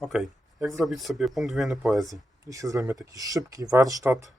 Ok, jak zrobić sobie punkt wymiany poezji? Dzisiaj zrobimy taki szybki warsztat,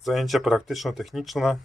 zajęcia praktyczno-techniczne.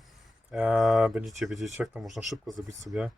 E, będziecie wiedzieć, jak to można szybko zrobić sobie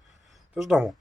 też w domu.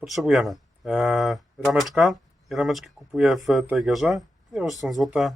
Potrzebujemy e, rameczka. Ja rameczki kupuję w Tigerze, ponieważ są złote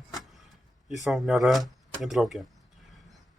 i są w miarę niedrogie.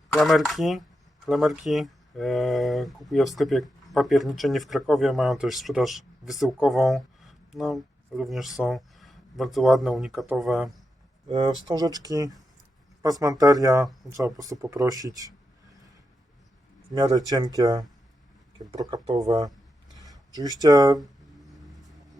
Klamerki, klamerki e, kupuję w sklepie papierniczenie w Krakowie. Mają też sprzedaż wysyłkową. No, również są bardzo ładne, unikatowe. E, wstążeczki, pasmanteria, trzeba po prostu poprosić. W miarę cienkie, takie brokatowe. Oczywiście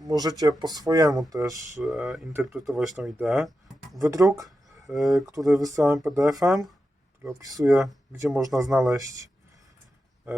możecie po swojemu też e, interpretować tą ideę. Wydruk, e, który wysyłałem PDF-em, który opisuje, gdzie można znaleźć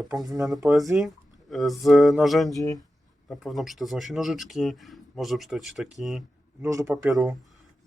punkt wymiany poezji. Z narzędzi na pewno przydadzą się nożyczki, może przydać się taki nóż do papieru.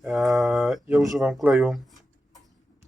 E, Ja używam kleju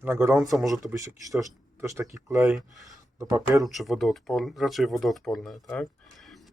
na gorąco, może to być jakiś też, też taki klej do papieru, czy wodoodporny, raczej wodoodporny, tak?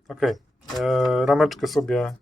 Ok, rameczkę sobie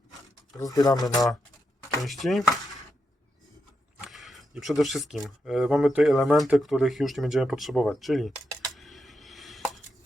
rozbieramy na części. I przede wszystkim e, mamy tutaj elementy, których już nie będziemy potrzebować, czyli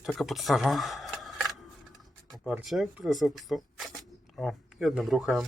taka podstawa, oparcie, które sobie po prostu o, jednym ruchem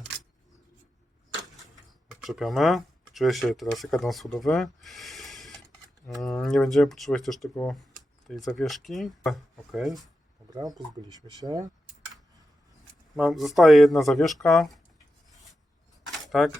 odczepiamy. Czuję się teraz jak Adam Słodowy. Mm, Nie będziemy potrzebować też tego, tej zawieszki. Ok, dobra, pozbyliśmy się. Mam, zostaje jedna zawieszka. Tak.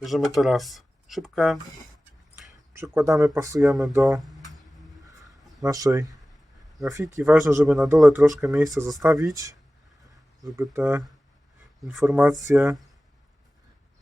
Bierzemy teraz szybkę. Przykładamy, pasujemy do naszej grafiki. Ważne, żeby na dole troszkę miejsca zostawić, żeby te informacje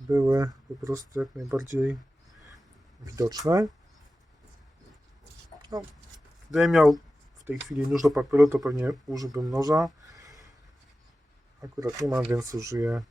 były po prostu jak najbardziej widoczne. No, gdybym miał w tej chwili nóż do papieru, to pewnie użyłbym noża. Akurat nie mam, więc użyję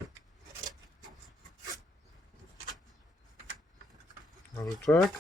nożyczek.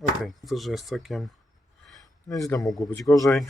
Ok, to, że jest całkiem nieźle, mogło być gorzej.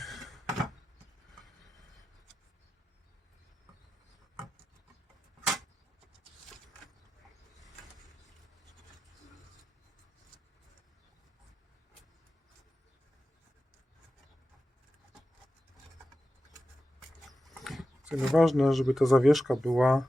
Czyli ważne, żeby ta zawieszka była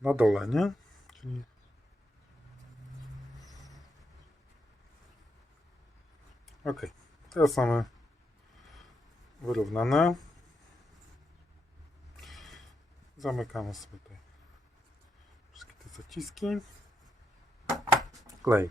na dole, nie? Czyli Ok, teraz mamy wyrównane. Zamykamy sobie tutaj wszystkie te zaciski. Klej.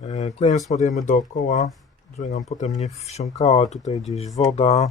E, Klejem smarujemy dookoła, żeby nam potem nie wsiąkała tutaj gdzieś woda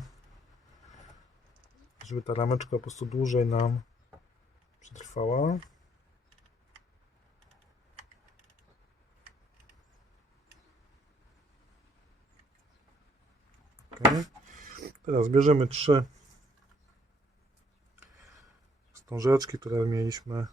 żeby ta rameczka po prostu dłużej nam przetrwała. Okay. Teraz bierzemy trzy wstążeczki, które mieliśmy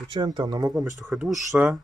wycięte. One mogą być trochę dłuższe.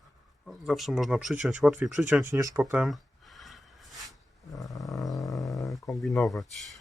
No, Zawsze można przyciąć, łatwiej przyciąć niż potem e, kombinować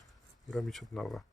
i robić od nowa.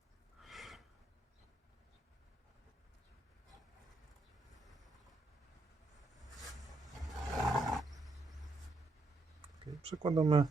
Przekładamy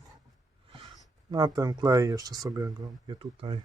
na ten klej, jeszcze sobie go je tutaj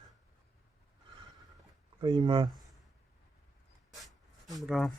kleimy. Dobra.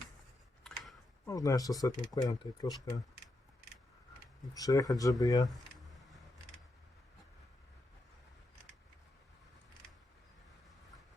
Można jeszcze sobie tym klejem tutaj troszkę przejechać, żeby je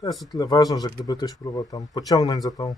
To jest o tyle ważne, że gdyby ktoś próbował tam pociągnąć za tą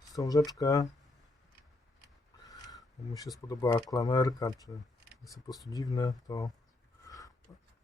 wstążeczkę, bo mu się spodobała klamerka, czy jest po prostu dziwny, to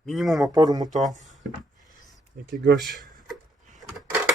minimum oporu mu to jakiegoś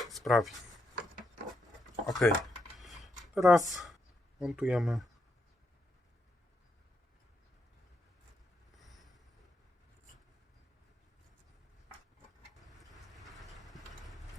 sprawi. Ok. Teraz montujemy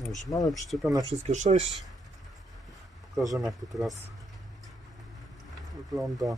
Już mamy przyczepione wszystkie sześć. Pokażę jak to teraz wygląda.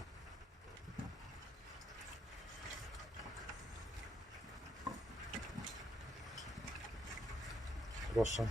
Proszę.